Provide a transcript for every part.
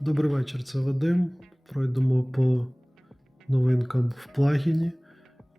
Добрий вечір, це Вадим. Пройдемо по новинкам в плагіні.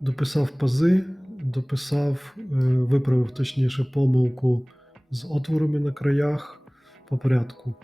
Дописав пази, дописав, е, виправив точніше помилку з отворами на краях по порядку.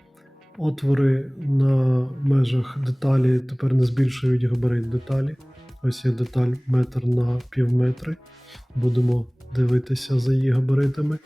Отвори на межах деталі тепер не збільшують габарит деталі. Ось є деталь метр на пів метри. Будемо дивитися за її габаритами.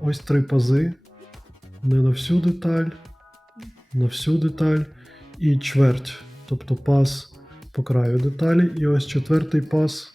Ось три пази. Не на всю деталь, на всю деталь і чверть, тобто пас по краю деталі. І ось четвертий пас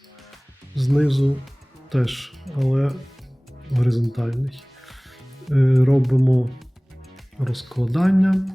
знизу теж, але горизонтальний. Е, Робимо розкладання,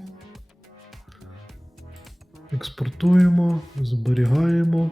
експортуємо, зберігаємо,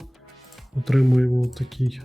отримуємо такий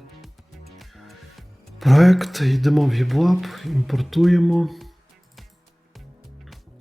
проект. Йдемо в GitLab, імпортуємо.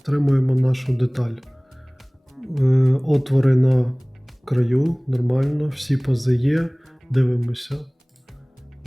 Отримуємо нашу деталь. Е, Отвори на краю, нормально, всі пази є. Дивимося.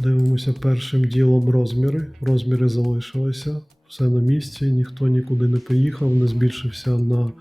Дивимося першим ділом розміри. Розміри залишилися. Все на місці, ніхто нікуди не поїхав, не збільшився на е,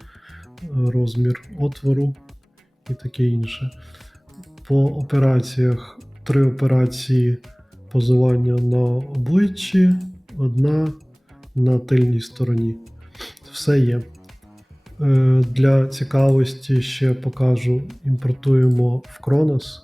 розмір отвору і таке інше. По операціях три операції позування на обличчі, одна на тильній стороні. Все є. Е, Для цікавості ще покажу. Імпортуємо в Kronos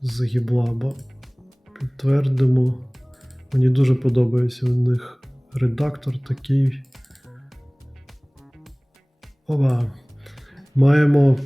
з GitLab. Підтвердимо. Мені дуже подобається у них редактор такий. Ова. Маємо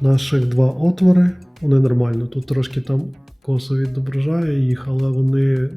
наших два отвори. Вони нормально. Тут трошки там косо відображає їх, але вони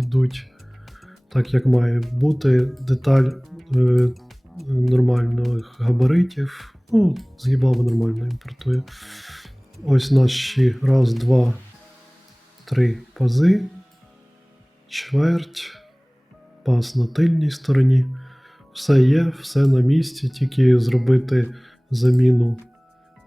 йдуть так, як має бути. Деталь нормальних габаритів. Ну, з нормально імпортує. Ось наші раз, два, три пази. Чверть. Пас на тильній стороні. Все є, все на місці, тільки зробити заміну.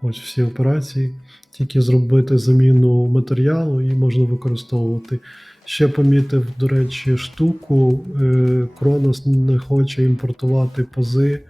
Ось всі операції. Тільки зробити заміну матеріалу і можна використовувати. Ще помітив, до речі, штуку. е, Kronos не хоче імпортувати пази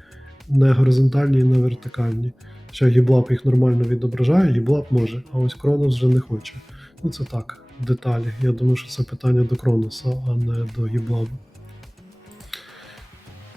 не горизонтальні і не вертикальні. Ще GitLab їх нормально відображає, GitLab може, а ось Kronos вже не хоче. Ну це так, деталі. Я думаю, що це питання до Kronos, а не до GitLab.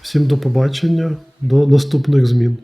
Всім до побачення, до наступних змін.